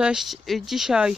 cześć. Y, Dzisiaj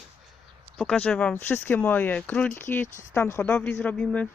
pokażę Wam wszystkie moje króliki, stan hodowli zrobimy.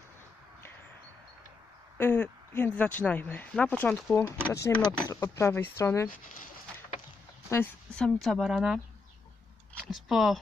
Y, Więc zaczynajmy. Na początku zaczniemy od, od prawej strony. To jest samica barana z, po,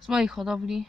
z mojej hodowli.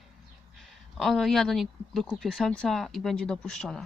O, ja do niej dokupię samca i będzie dopuszczona.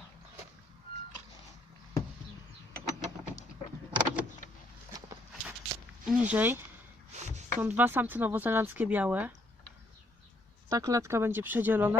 Niżej są dwa samce nowozelandzkie białe. Ta klatka będzie przedzielona,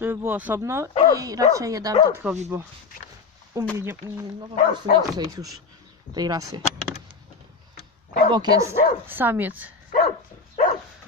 żeby było osobno i raczej je dam dziadkowi, bo u mnie nie, no po prostu nie chcę ich już tej rasy. Obok jest samiec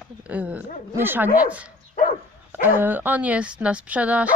yy, mieszaniec. Yy, on jest na sprzedaż.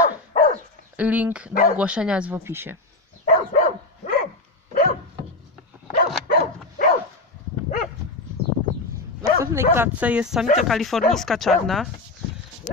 Link do ogłoszenia jest w opisie. Następnej klatce jest samica kalifornijska czarna.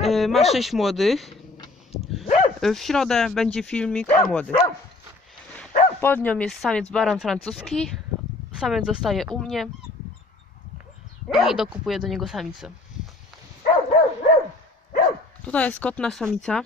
Yy, ma 6 młodych. Yy, W środę będzie filmik o młodych. Pod nią jest samiec baran francuski. Samiec zostaje u mnie. I dokupuję do niego samicę. Tutaj jest kotna samica,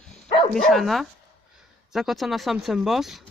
mieszana, zakocona samcem boss.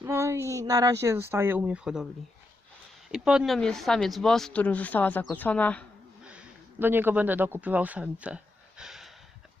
No i na razie zostaje u mnie w hodowli. I pod nią jest samiec boss, którym została zakocona. Do niego będę dokupywał samicę.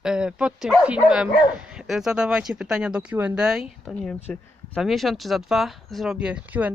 E, Pod tym filmem e, zadawajcie pytania do Q&A. To nie wiem, czy za miesiąc, czy za dwa zrobię Q&A.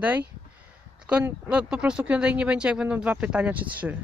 Tylko no, po prostu Q&A nie będzie, jak będą dwa pytania, czy trzy.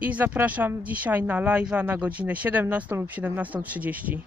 I zapraszam dzisiaj na live'a na godzinę 17 lub 17.30. Yy,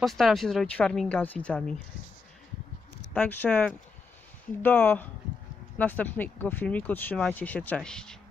Postaram się zrobić farminga z widzami. Także do następnego filmiku trzymajcie się, cześć.